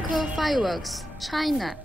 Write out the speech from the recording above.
Uncle Fireworks China.